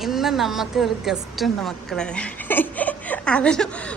ഇന്ന് നമുക്ക് ഒരു ഗസ്റ്റ് ഉണ്ട് മക്കളെ അവർ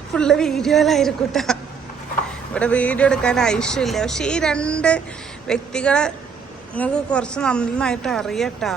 ഫുള്ള് വീഡിയോയിലായിരിക്കൂട്ടാ ഇവിടെ വീഡിയോ എടുക്കാൻ ആവശ്യമില്ല പക്ഷെ ഈ രണ്ട് വ്യക്തികളെ നിങ്ങൾക്ക് കുറച്ച് നന്നായിട്ട് അറിയട്ടാ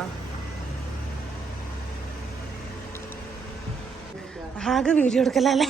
ആകെ വീഡിയോ എടുക്കലല്ലേ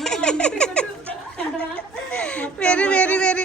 വെരി വെരി വെരി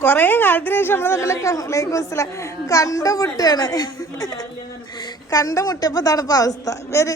കൊറേ കാലത്തിന് ശേഷം നമ്മൾ തമ്മിലൊക്കെ ലൈക്ക് കണ്ടുമുട്ടാണ് കണ്ടുമുട്ടിയപ്പോ തണുപ്പ അവസ്ഥ. ഇവർ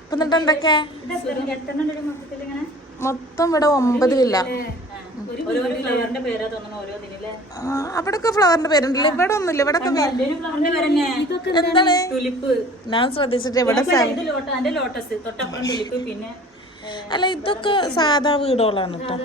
ഇപ്പൊ എന്നിട്ട് എന്തൊക്കെ? മൊത്തം ഇവിടെ ഒമ്പത് വില്ല അവിടൊക്കെ ഫ്ലവറിന്റെ പേരുണ്ടല്ലോ? ഇവിടെ ഒന്നുമില്ല. ഇവിടെ എന്താണ്? ഞാൻ ശ്രദ്ധിച്ചിട്ട് ഇവിടെ അല്ല ഇതൊക്കെ സാധാ വീടുകളാണ് കേട്ടോ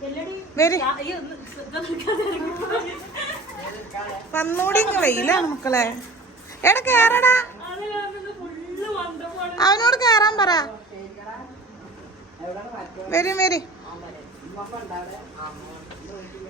വരി. വന്നൂടി വെയിലാണ് മക്കളെ എടാ കേറടാ. അവനോട് കേറാൻ പറ. വരും വരി.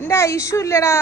എന്റെ ഐഷു ഇല്ലടാ.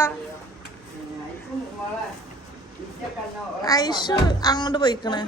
ഐഷു അങ്ങോട്ട് പോയിക്കണ്.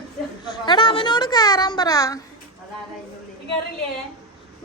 എടാ അവനോട് കേറാൻ പറ.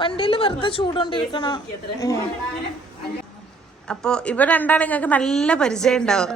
വണ്ടിയിൽ വെറുതെ ചൂടോണ്ടിരിക്കണോ അപ്പൊ ഇവ രണ്ടാളും നിങ്ങൾക്ക് നല്ല പരിചയം ഉണ്ടാവും.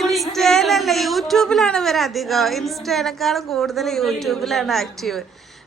ഇൻസ്റ്റയിലല്ല യൂട്യൂബിലാണ് ഇവർ അധികം. ഇൻസ്റ്റേനേക്കാളും കൂടുതൽ യൂട്യൂബിലാണ് ആക്റ്റീവ്.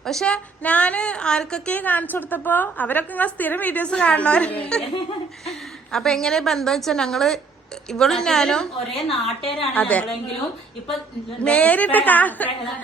പക്ഷെ ഞാൻ ആർക്കൊക്കെ കാണിച്ചു കൊടുത്തപ്പോ അവരൊക്കെ ഇങ്ങനെ സ്ഥിരം വീഡിയോസ് കാണുന്നവർ അപ്പൊ എങ്ങനെ ബന്ധം വെച്ചാൽ ഞങ്ങൾ ഇവളും ഞാനും ഒരേ നാട്ടുകാരാണ് ഇപ്പൊ നേരിട്ട്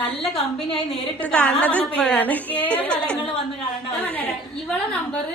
നല്ല കമ്പനിയായി നേരിട്ട് കാണുന്നത് ഇപ്പോഴാണ്. ഇവളെ നമ്പർ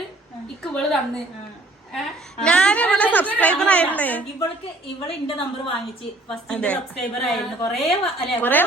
ഇക്ക് ഇവൾ തന്ന്. ഇവിടെ സബ്സ്ക്രൈബർ ആയിരുന്നേ ഇവൾക്ക് ഇവൾ എന്റെ നമ്പർ വാങ്ങിച്ച് ഫസ്റ്റ് സബ്സ്ക്രൈബർ ആയിരുന്നു. കൊറേ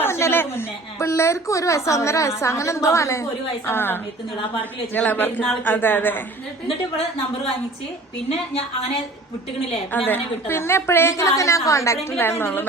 മുന്നേ. പിള്ളേർക്ക് ഒരു വയസ്സ് ഒന്നര വയസ്സ് അങ്ങനെ എന്തോ ആണ്. ഒരു വയസ്സാണ് സമയത്ത് നിളാ പാർക്കിൽ അതെ, അതെ. എന്നിട്ട് ഇവിടെ നമ്പർ വാങ്ങിച്ച് പിന്നെ ഞാൻ അങ്ങനെ വിട്ടുകണില്ലേ? പിന്നെ എപ്പോഴെങ്കിലും ഞാൻ കോണ്ടാക്ട്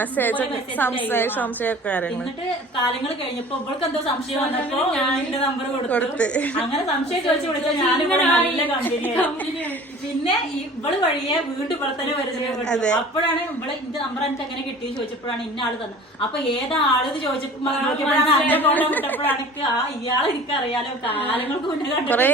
മെസ്സേജ് സംശയം. സംശയമൊക്കെ എന്നിട്ട് കാലങ്ങൾ കഴിഞ്ഞപ്പോ ഇവൾക്ക് എന്തോ സംശയം വന്നപ്പോ ഞാൻ എന്റെ നമ്പർ കൊടുത്തു. കൊടുത്ത്. അങ്ങനെ സംശയം ചോദിച്ചു വിളിച്ചാൽ ഞാനിവിടെ നല്ല കമ്പനിയായി പിന്നെ ഇവൾ വഴിയെ വീണ്ടും ഇവിടെ തന്നെ പരിചയപ്പെട്ടു അപ്പോഴാണ് ഇവളെ ഇന്റെ നമ്പർ എനിക്ക് എങ്ങനെ കിട്ടി ചോദിച്ചപ്പോഴാണ് ഇന്ന ആൾ തന്നത്. അപ്പൊ ഏതാ ആൾ ചോദിച്ചപ്പോ നോക്കിയപ്പോഴാണ് അന്റെ ഫോട്ടോ വിട്ടപ്പോഴാണ് എനിക്ക് ആ ഇയാളെ എനിക്ക് അറിയാലോ കാലങ്ങൾക്ക് മുന്നേ കണ്ടത്.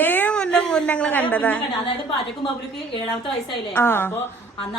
കണ്ടതാ. അതായത് പാറ്റക്കും പബ്ലിക്ക് ഏഴാമത്തെ വയസ്സായില്ലേ? അപ്പൊ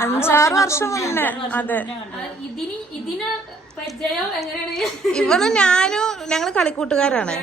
അഞ്ചാറ് വർഷം മുന്നേ അതെ. ഇതിന് ഇതിന് പരിചയം എങ്ങനെയാണ്? ഇവളും ഞാനും ഞങ്ങൾ കളിക്കൂട്ടുകാരാണ്.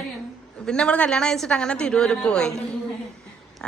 പിന്നെ നമ്മൾ കല്യാണം കഴിച്ചിട്ട് അങ്ങനെ തിരുവൂർ പോയി.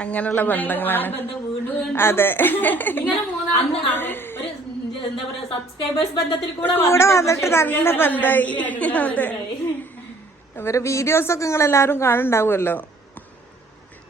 അങ്ങനെയുള്ള ബന്ധങ്ങളാണ്. അതെ. ഇങ്ങനെ മൂന്നാം ഒരു എന്താ പറയാ സബ്സ്ക്രൈബേഴ്സ് ബന്ധത്തിൽ കൂടെ കൂടെ വന്നിട്ട് നല്ല ബന്ധമായി. അതെ. ഇവരെ വീഡിയോസ് ഒക്കെ നിങ്ങൾ എല്ലാരും കാണുണ്ടാവുമല്ലോ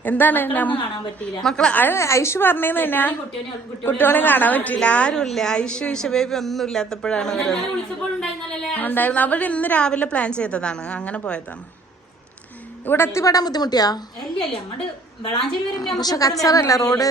എന്താണ് മക്കൾ അത് ഐഷു പറഞ്ഞു തന്നെ കുട്ടികളെ കാണാൻ പറ്റില്ല ആരുമില്ല. ഐഷു ഐഷു ബേബി ഒന്നും ഇല്ലാത്തപ്പോഴാണ് അവർ വിളിച്ചപ്പോൾ അവർ ഇന്ന് രാവിലെ പ്ലാൻ ചെയ്തതാണ്. അങ്ങനെ പോയതാണ്. ഇവിടെ എത്തിപ്പെടാൻ ബുദ്ധിമുട്ടിയാ? പക്ഷെ കച്ചറല്ല റോഡ്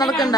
നടക്കണ്ട.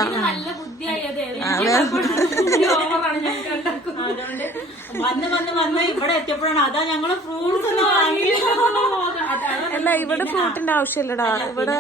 അല്ല ഇവിടെ ഫ്രൂട്ടിന്റെ ആവശ്യമില്ലടാ. ഇവിടെ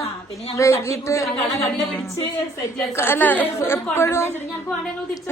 വൈകിട്ട് അല്ല എപ്പോഴും തിരിച്ചു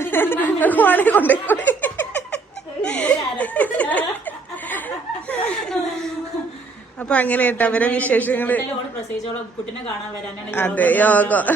കൊണ്ടുപോയി. അപ്പൊ അങ്ങനെ കേട്ടോ അവരെ വിശേഷങ്ങൾ കുട്ടിനെ കാണാൻ വരാനാണ് അതെ യോഗം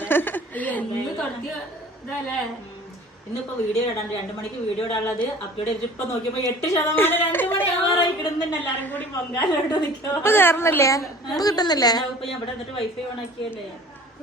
ഇന്നിപ്പോ വീഡിയോ ഇടാണ്ട് രണ്ടു മണിക്ക് വീഡിയോ ഇടാനുള്ളത് അപ്ലോഡ് ചെയ്തിട്ട് ഇപ്പൊ നോക്കിയപ്പോ എട്ട് ശതമാനം രണ്ടു മണി ആറായി കിടന്നുണ്ട് എല്ലാരും കൂടി പൊങ്കാലോട്ട് നിൽക്കുക. ഇപ്പൊ കേറുന്നില്ലേ ഇപ്പൊ കിട്ടുന്നില്ലേ? ഇപ്പൊ ഞാൻ ഇവിടെ എന്നിട്ട് വൈഫൈ ഓൺ ആക്കിയല്ലേ?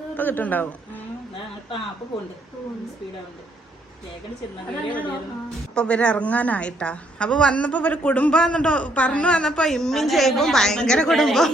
ഇപ്പൊ കിട്ടുണ്ടാവും ഇപ്പൊ സ്പീഡാവുണ്ട് അപ്പൊ ഇവർ ഇറങ്ങാനായിട്ടാ. അപ്പൊ വന്നപ്പോ ഇവർ കുടുംബാന്നുണ്ടോ പറഞ്ഞു വന്നപ്പോ ഇമ്മിൻ ചെയ്യുമ്പോ ഭയങ്കര കുടുംബം.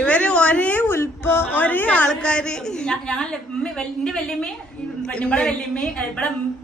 ഇവർ ഒരേ ഉൽപ്പ ഒരേ ആൾക്കാര്. എന്റെ വല്യമ്മ ഇവിടെ വല്യമ്മ ഇവിടെ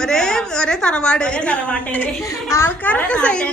ഒരേ ഒരേ തറവാട്. ആൾക്കാരൊക്കെ സെയിം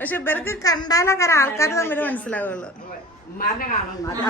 പക്ഷെ ഇവർക്ക് കണ്ടാലൊക്കെ ആൾക്കാർ തമ്മിൽ മനസ്സിലാവുള്ളൂ. ഉമ്മാരെ കാണുന്നാണ്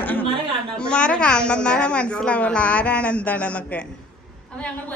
കാണണം. എന്നാലേ മനസ്സിലാവുള്ളൂ ആരാണ് എന്താണെന്നൊക്കെ. എന്നൊക്കെ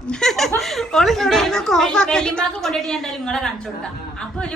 കൊണ്ടിട്ട് ഞാൻ എന്തായാലും നിങ്ങളെ കാണിച്ചു കൊടുക്കാം. അപ്പൊ ഇത്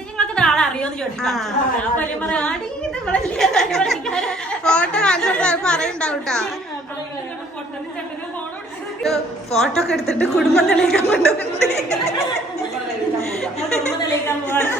നിങ്ങൾക്ക് നാളെ അറിയോന്ന് ചോദിക്കാം. അപ്പൊ ആടി. ഫോട്ടോ കാണിച്ചോട്ടാ പറയണ്ടാവൂട്ടാ. ഫോട്ടോ ഒക്കെ എടുത്തിട്ട് കുടുംബം തെളിയിക്കാൻ കൊണ്ടുപോകുന്നുണ്ട് കുടുംബം തെളിയിക്കാൻ പോവാണ്.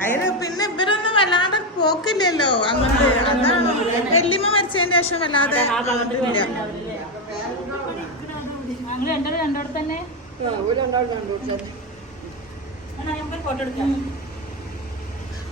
അതിന് പിന്നെ ഇവരൊന്നും വല്ലാതെ പോക്കില്ലല്ലോ. അങ്ങോട്ട് അതാണ് വല്യമ്മ മരിച്ചതിന് ശേഷം വല്ലാതെ ഭാഗത്ത് ഇല്ല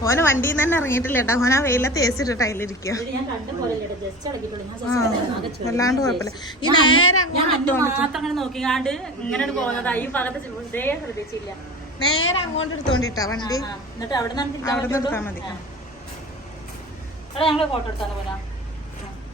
ഓന് വണ്ടിയിൽ നിന്ന് തന്നെ? ഇറങ്ങിയിട്ടില്ല കേട്ടോ. ഓന വെയിലത്ത് ഏസിട്ടിട്ട് അതിലിരിക്കുക ഇത് ഞാൻ കണ്ട പോലെ ജസ്റ്റ് അടക്കിട്ടുള്ളൂ ഞാൻ just ആകെ ചോദിച്ചു. വല്ലാണ്ട് കുഴപ്പമില്ല. ഈ നേരെ അങ്ങോട്ട് അങ്ങനെ നോക്കിക്കാണ്ട് ഇങ്ങനെ പോകുന്നതാ ഈ ഭാഗത്ത് ശ്രദ്ധിച്ചില്ല. നേരെ അങ്ങോട്ട് എടുത്തോണ്ടിട്ടാ വണ്ടി. എന്നിട്ട് അവിടെ എടുത്താൽ മതി.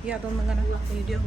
ഈ അതൊന്നും ഇങ്ങനെ വീഡിയോ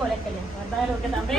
കൊലക്കല്ലേ എന്തായാലും ഒക്കെ തമ്പേ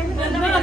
എന്തെങ്കിലും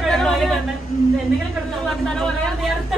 കിടന്നു പറഞ്ഞാലോ പറയാൻ നേരത്തെ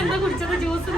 എന്താ കുടിച്ചത് ജ്യൂസ്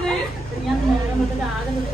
ഞാൻ നേരം മുതൽ ആകെ ജ്യൂസ്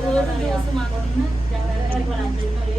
ഒരു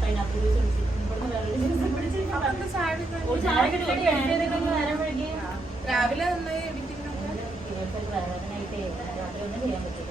പൈനാപ്പിൾ ജ്യൂസ് ജ്യൂസ് കുടിച്ചു ഒരു നേരം വൈകി രാവിലെ വേദനയായിട്ടേ രാത്രി ഒന്നും ചെയ്യാൻ പറ്റില്ല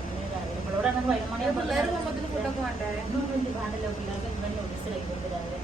അങ്ങനെ രാവിലെ ഇവളോട് അങ്ങനെ വൈകുന്നേരം ഫുഡൊക്കെ വേണ്ടേ ഒന്നും വേണ്ടി വേണ്ടല്ലോ പിള്ളേർക്ക് ഇങ്ങനെ നോട്ടീസ് കഴിക്കുന്നത് രാവിലെ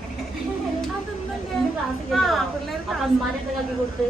ആ, അമ്മാരൊക്കെ കാക്കി കൊടുത്ത്.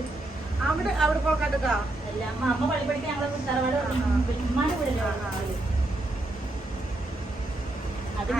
അവിടെ അവിടെ പോക്കാട്ടുക അല്ല അമ്മ അമ്മ പള്ളി പഠിക്കാൻ ഞങ്ങളെ തറവാട് ഉമ്മാനെ വിടല്ലോ അത്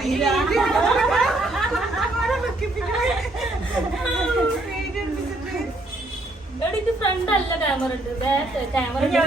എടിക്ക് ഫ്രണ്ട് അല്ല ക്യാമറ ഉണ്ട് ബാക്ക് ക്യാമറ എവിടെ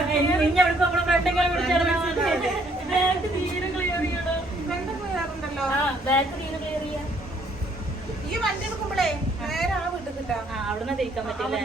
ബാക്ക് തീരെ ക്ലിയർ ചെയ്യണം. ബാക്ക് തീരെ ക്ലിയർ ചെയ്യാം ഈ വണ്ടി എടുക്കുമ്പോഴേ നേരെ ആ വീട്ടിൽ കിട്ടാ ആ അവിടുന്ന് തിരിക്കാൻ പറ്റില്ല.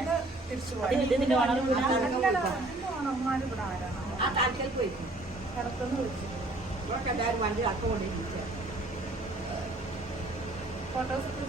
ഇത് ഓണർ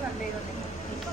കണ്ടേ ഇപ്പൊ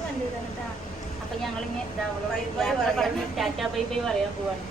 അപ്പൊ ഞങ്ങളിങ്ങനെ ടാറ്റാ ബൈ ബൈ പറയാൻ പോവാണ്.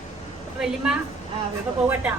അപ്പൊ വല്യമ്മ അപ്പൊ പോവട്ടാ.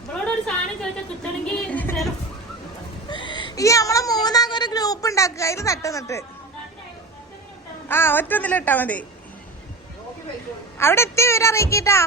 ഇവളോട് ഒരു സാധനം ചോദിച്ചാൽ കിട്ടണമെങ്കിൽ ചില- ഈ നമ്മളെ മൂന്നാം ഒരു ഗ്രൂപ്പ് ഉണ്ടാക്കുക. അതിൽ തട്ടുന്നിട്ട് ആ ഒറ്റൊന്നിൽ ഇട്ടാ മതി. അവിടെ എത്തി വരാ അറിയിക്കട്ടാ.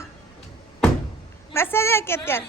മെസ്സേജ് ആക്കി എത്തിയാൽ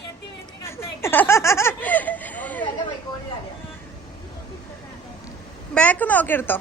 ബാക്ക് നോക്കിയെടുത്തോ.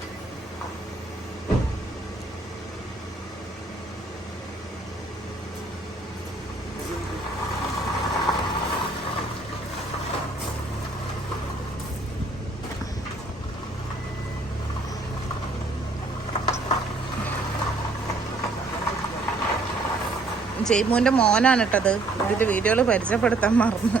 ജയ്മൂന്റെ മോനാണ് ഇട്ടത് ഇതിന്റെ വീഡിയോയിൽ പരിചയപ്പെടുത്താൻ മറന്നു.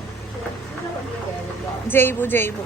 ജയ്ബു ജയ്ബു.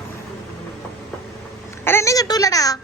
അല്ല കിട്ടൂലടാ.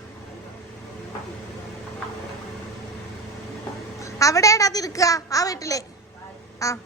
അവിടെയാടാ തിരിക്കുക ആ വീട്ടിലെ. ആ.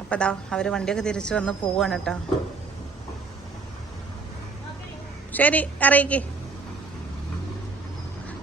അപ്പതാ അവർ വണ്ടിയൊക്കെ തിരിച്ചു വന്ന് പോവാണ് കേട്ടോ. ശരി അറിയിക്കേ.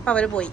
അവർ പോയി.